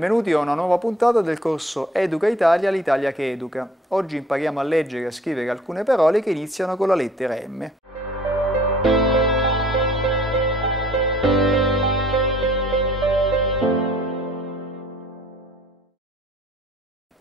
Benvenuti a una nuova puntata del corso Educa Italia, l'Italia che educa. Oggi impariamo a leggere e a scrivere alcune parole che iniziano con la lettera M.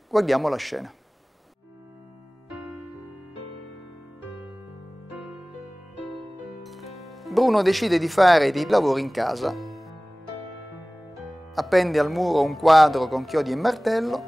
Guardiamo la scena. Bruno decide di fare dei lavori in casa appende al muro un quadro con chiodi e martello,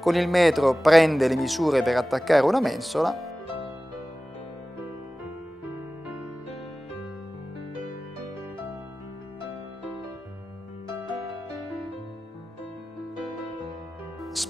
con il metro prende le misure per attaccare una mensola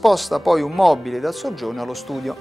sposta poi un mobile dal soggiorno allo studio.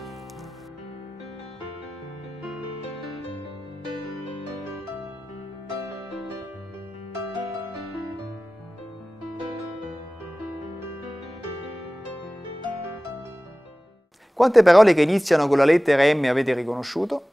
Quante parole che iniziano con la lettera M avete riconosciuto?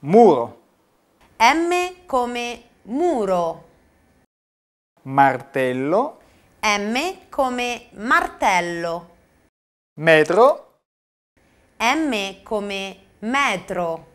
Muro. M come muro. Martello. M come martello. Metro. M come metro.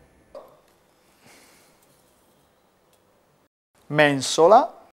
Mensola.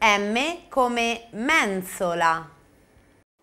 M come mensola.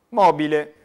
Mobile.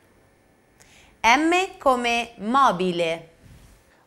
M come mobile.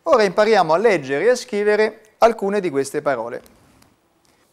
Ora impariamo a leggere e a scrivere alcune di queste parole.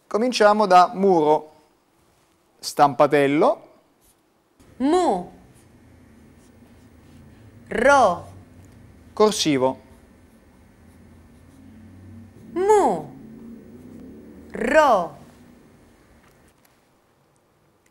Cominciamo da muro, stampatello, mu, ro, corsivo, mu, ro.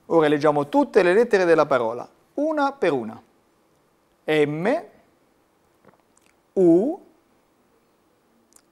Ora leggiamo tutte le lettere della parola, una per una. M, U,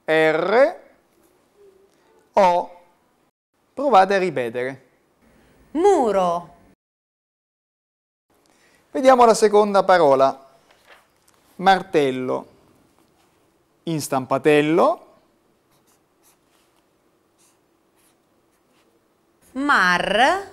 R, O. Provate a ripetere. Muro. Vediamo la seconda parola. Martello. Instampatello. Mar.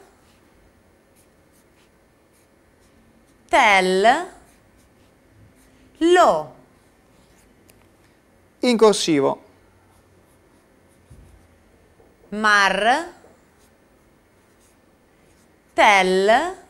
Tel. Lo. In corsivo. Mar. Tel.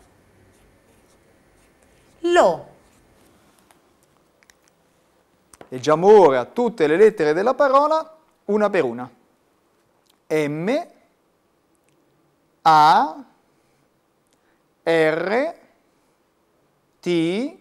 Lo. Leggiamo ora tutte le lettere della parola una per una. M, A, R, T,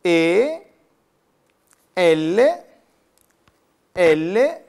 E, L, L,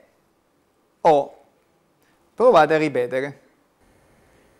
O. Provate a ripetere.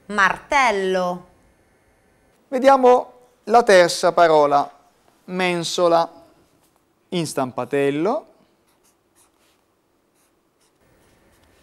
Martello. Vediamo la terza parola, mensola, instampatello,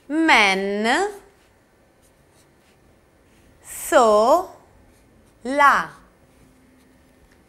Men. So. La.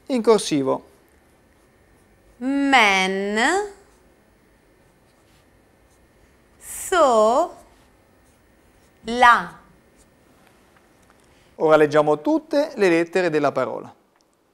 in corsivo, Men. So. La. Ora leggiamo tutte le lettere della parola,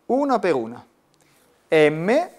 una per una. M,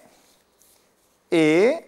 E,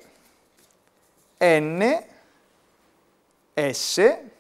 N, S,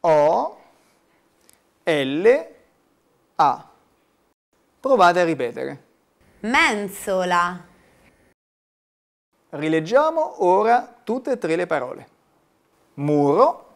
O, L, A. Provate a ripetere. Mensola. Rileggiamo ora tutte e tre le parole. Muro,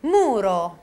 Muro.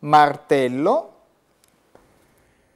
martello,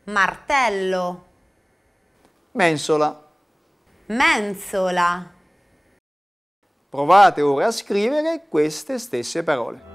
Martello. mensola. Mensola. Provate ora a scrivere queste stesse parole.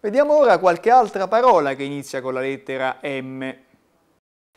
Vediamo ora qualche altra parola che inizia con la lettera M.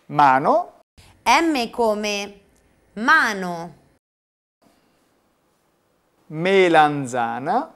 Mano, M come mano, melanzana,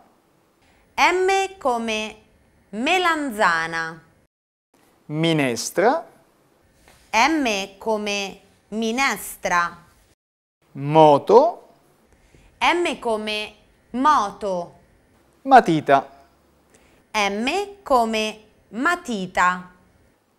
M come melanzana, minestra, M come minestra, moto, M come moto, matita. M come matita.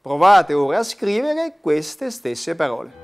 Provate ora a scrivere queste stesse parole.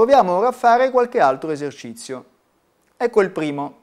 Proviamo ora a fare qualche altro esercizio. Ecco il primo.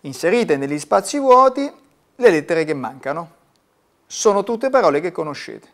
Inserite negli spazi vuoti le lettere che mancano. Sono tutte parole che conoscete.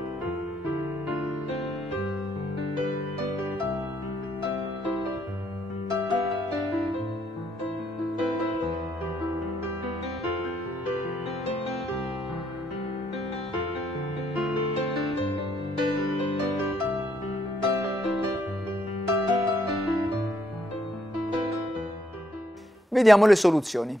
Vediamo le soluzioni.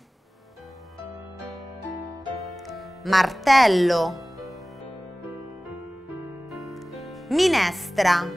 martello, minestra,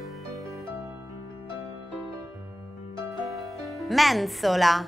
mensola,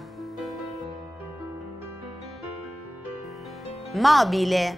mobile,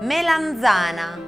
melanzana,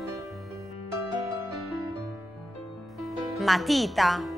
matita.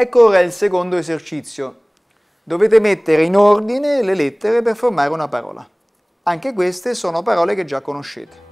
Ecco ora il secondo esercizio. Dovete mettere in ordine le lettere per formare una parola. Anche queste sono parole che già conoscete.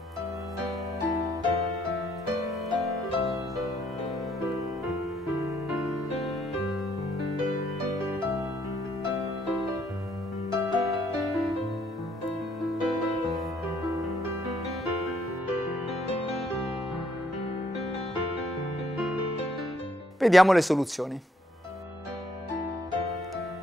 Vediamo le soluzioni.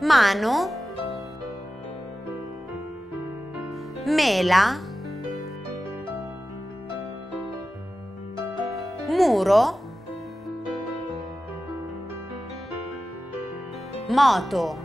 Mano, mela, muro, moto.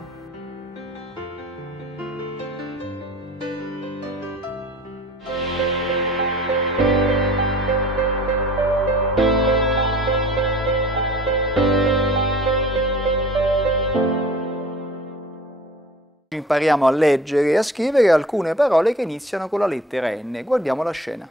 Impariamo a leggere e a scrivere alcune parole che iniziano con la lettera N. Guardiamo la scena.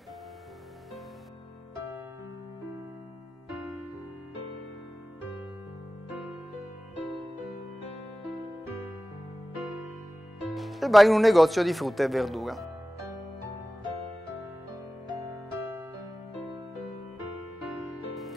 E vai in un negozio di frutta e verdura.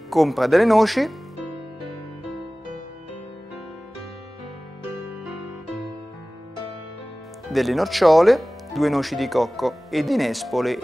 Compra delle noci delle nocciole, due noci di cocco e di nespole.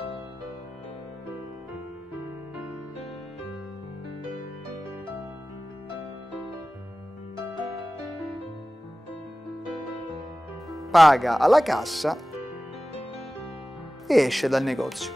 Paga alla cassa e esce dal negozio.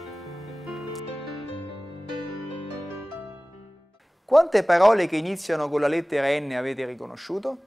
Quante parole che iniziano con la lettera N avete riconosciuto?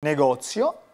Negozio,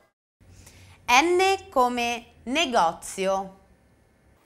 N come negozio,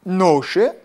noce,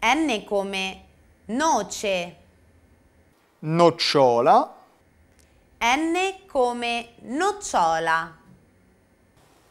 N come noce, nocciola, N come nocciola,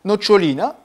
nocciolina,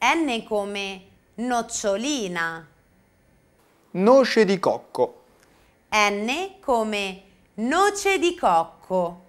N come nocciolina, noce di cocco, N come noce di cocco,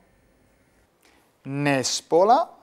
nespola.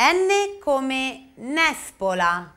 N come nespola.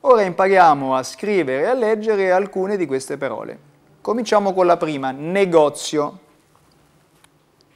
Ora impariamo a scrivere e a leggere alcune di queste parole. Cominciamo con la prima, negozio.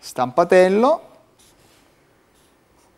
Stampatello,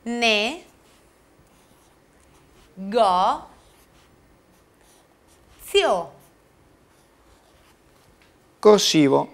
Ne, go, zio, corsivo,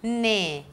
ne,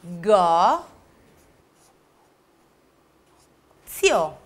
go, zio.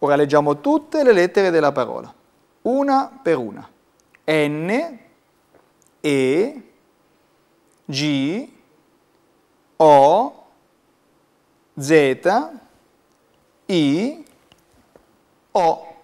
Ora leggiamo tutte le lettere della parola, una per una. N, E, G, O, Z, I, O.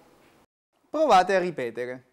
Provate a ripetere.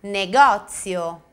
Negozio,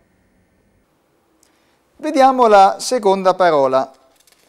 Vediamo la seconda parola,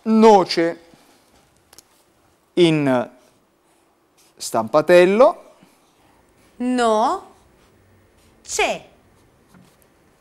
noce, in stampatello no, c'è,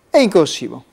e in corsivo.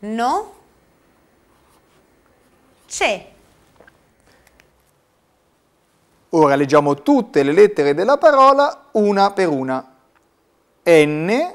no, c'è. Ora leggiamo tutte le lettere della parola una per una. N,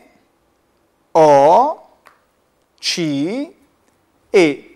O, C, E.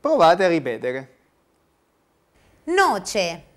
Provate a ripetere. Noce,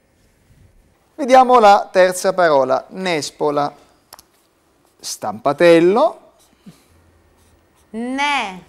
Vediamo la terza parola, nespola, stampatello, ne,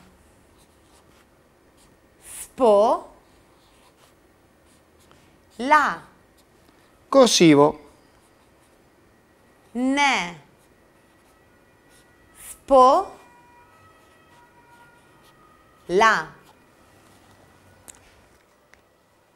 spo, la, corsivo, ne, spo, la.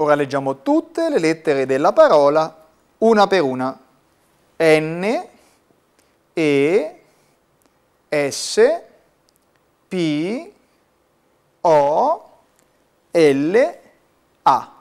Ora leggiamo tutte le lettere della parola una per una. N, E, S, P, O, L, A.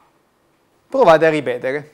Provate a ripetere.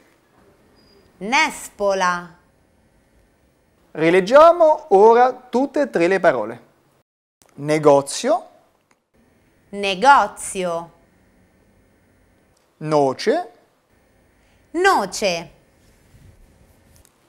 Nespola, Rileggiamo ora tutte e tre le parole. Negozio, negozio, noce, noce,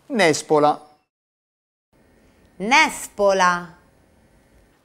nespola. nespola,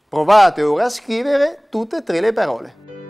Provate ora a scrivere tutte e tre le parole.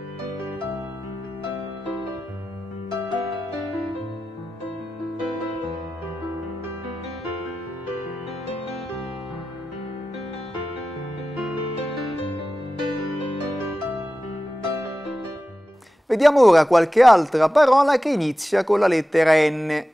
Vediamo ora qualche altra parola che inizia con la lettera N.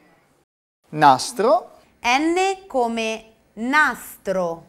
Nastro, N come nastro,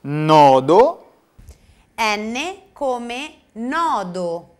nodo, N come nodo,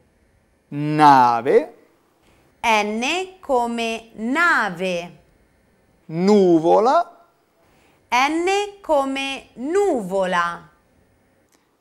nave, N come nave, nuvola, N come nuvola,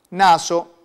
naso.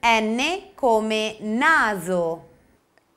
N come naso.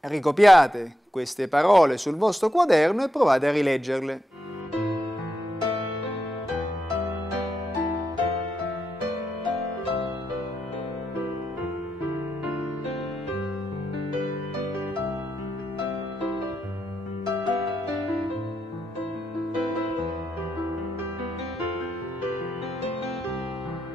Ricopiate queste parole sul vostro quaderno e provate a rileggerle.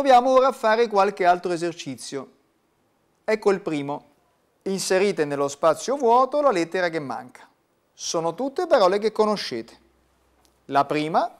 Proviamo ora a fare qualche altro esercizio. Ecco il primo. Inserite nello spazio vuoto la lettera che manca. Sono tutte parole che conoscete. La prima,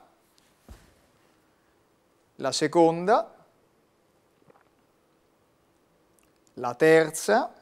la seconda, la terza,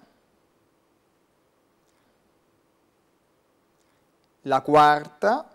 la quarta,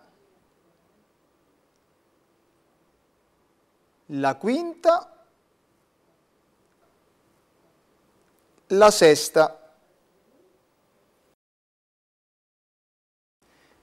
la quinta la sesta.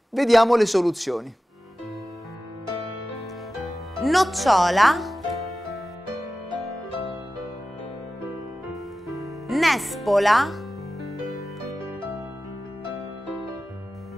Vediamo le soluzioni. Nocciola, nespola,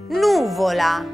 nuvola,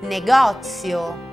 negozio,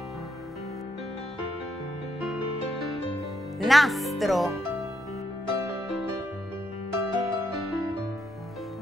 nastro,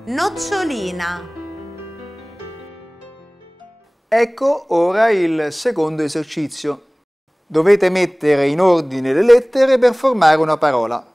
nocciolina. Ecco ora il secondo esercizio. Dovete mettere in ordine le lettere per formare una parola.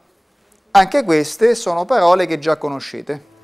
Anche queste sono parole che già conoscete.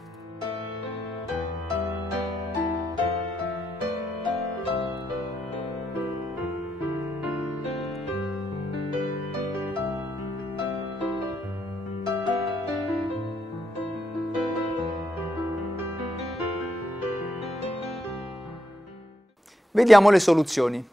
Vediamo le soluzioni.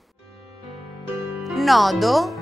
Nodo.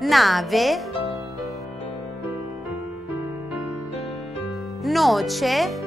Nave. Noce.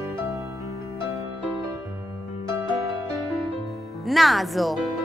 Naso.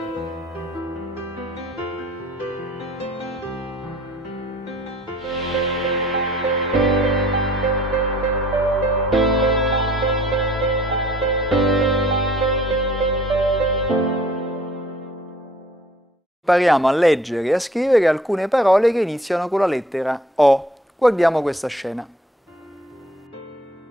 Impariamo a leggere e a scrivere alcune parole che iniziano con la lettera O. Guardiamo questa scena.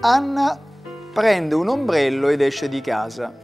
Anna prende un ombrello ed esce di casa.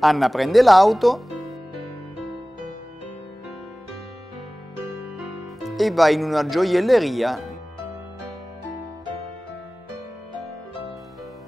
Anna prende l'auto e va in una gioielleria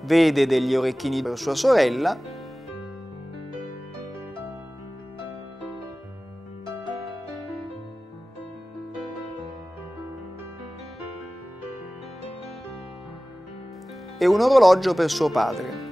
vede degli orecchini per sua sorella e un orologio per suo padre.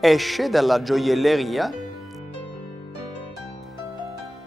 Esce dalla gioielleria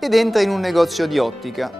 ed entra in un negozio di ottica.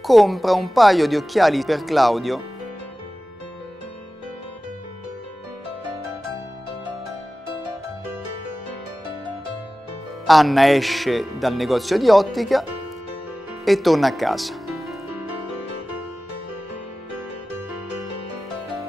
Compra un paio di occhiali per Claudio. Anna esce dal negozio di ottica e torna a casa.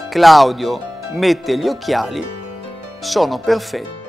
Claudio mette gli occhiali, sono perfetti.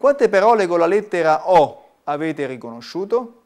Quante parole con la lettera O avete riconosciuto?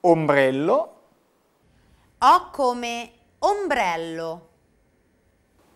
Ombrello. O come ombrello.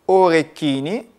Orecchini.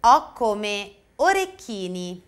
O come orecchini.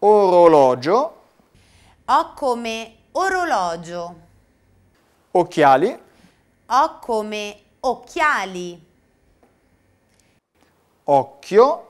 Orologio. O come orologio. Occhiali. O come occhiali. Occhio.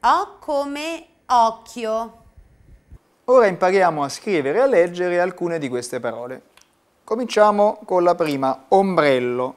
O come occhio. Ora impariamo a scrivere e a leggere alcune di queste parole. Cominciamo con la prima, ombrello.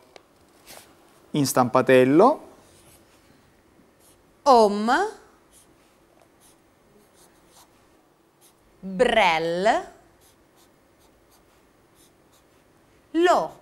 In stampatello. Om. Brell. Lo.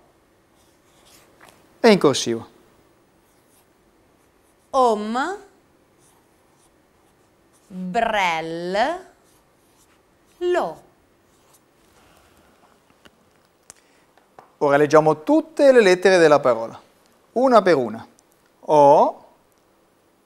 E in corsivo. Om. Brell. Lo. Ora leggiamo tutte le lettere della parola, una per una. O,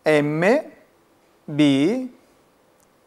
M, B,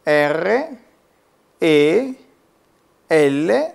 R, E, L,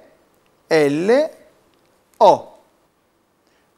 L, O.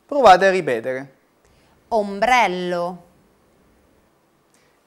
Provate a ripetere. Ombrello.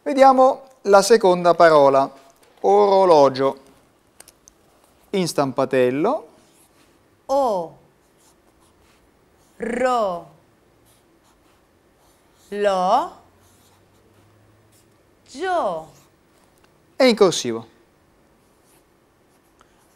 Vediamo la seconda parola, orologio, in stampatello. O. Ro. Lo. Gio. E in corsivo.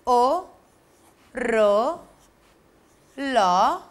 O. Ro. Lo.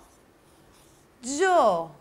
Gio.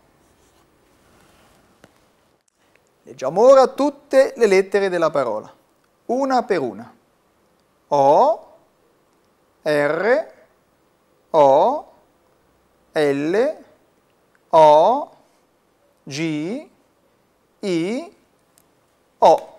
Leggiamo ora tutte le lettere della parola, una per una. O, R, O, L, O, G, I, O.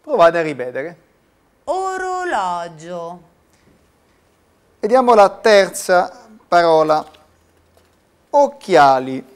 Provate a ripetere. Orologio. Vediamo la terza parola occhiali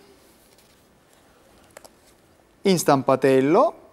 in stampatello.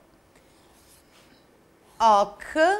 Occhia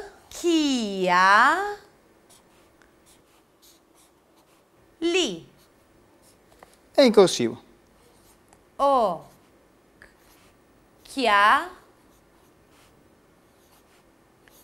li e in corsivo. o chia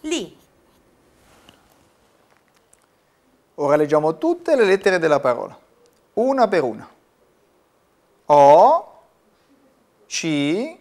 li Ora leggiamo tutte le lettere della parola, una per una. O, C,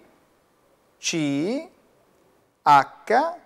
C, H,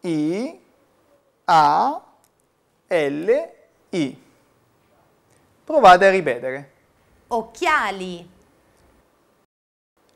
I, A, L, I. Provate a ripetere. occhiali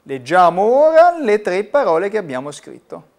Leggiamo ora le tre parole che abbiamo scritto.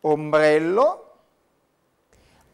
Ombrello,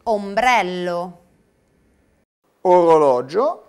ombrello orologio,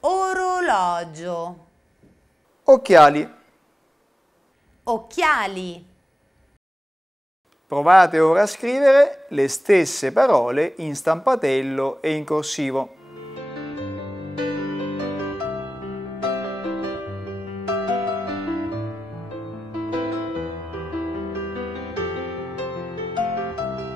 orologio occhiali. Occhiali Provate ora a scrivere le stesse parole in stampatello e in corsivo.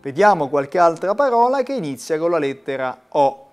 Vediamo qualche altra parola che inizia con la lettera O.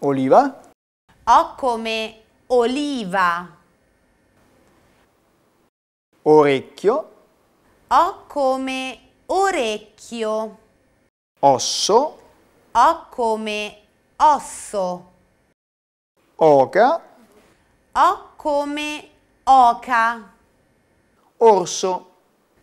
Oliva, ho come oliva. Orecchio, ho come orecchio. Osso, ho come osso. Oca, ho come oca. Orso.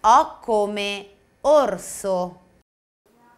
ho come orso.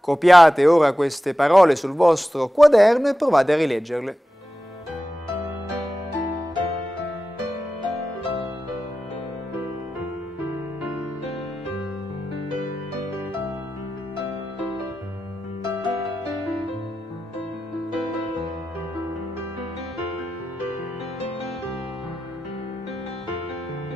Copiate ora queste parole sul vostro quaderno e provate a rileggerle.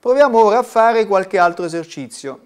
Proviamo ora a fare qualche altro esercizio.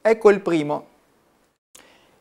Ecco il primo.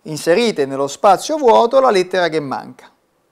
Inserite nello spazio vuoto la lettera che manca.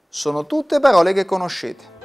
Sono tutte parole che conoscete.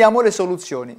Vediamo le soluzioni.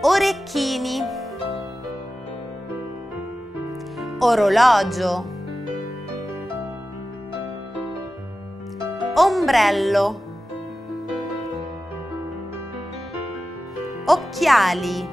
orecchini. Orologio. Ombrello. Occhiali.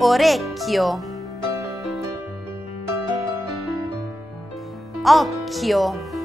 Orecchio. Occhio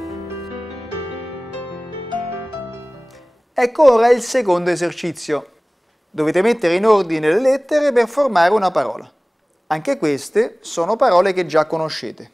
Ecco ora il secondo esercizio. Dovete mettere in ordine le lettere per formare una parola. Anche queste sono parole che già conoscete.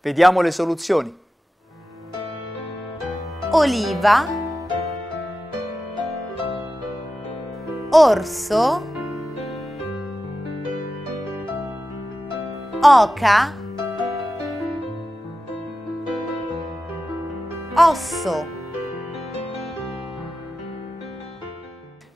Vediamo le soluzioni. oliva, orso, oca, osso.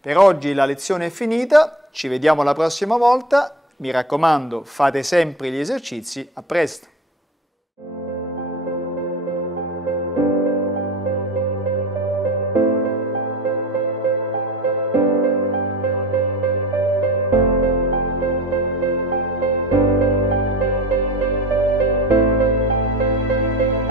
Per oggi la lezione è finita, ci vediamo la prossima volta. Mi raccomando, fate sempre gli esercizi. A presto!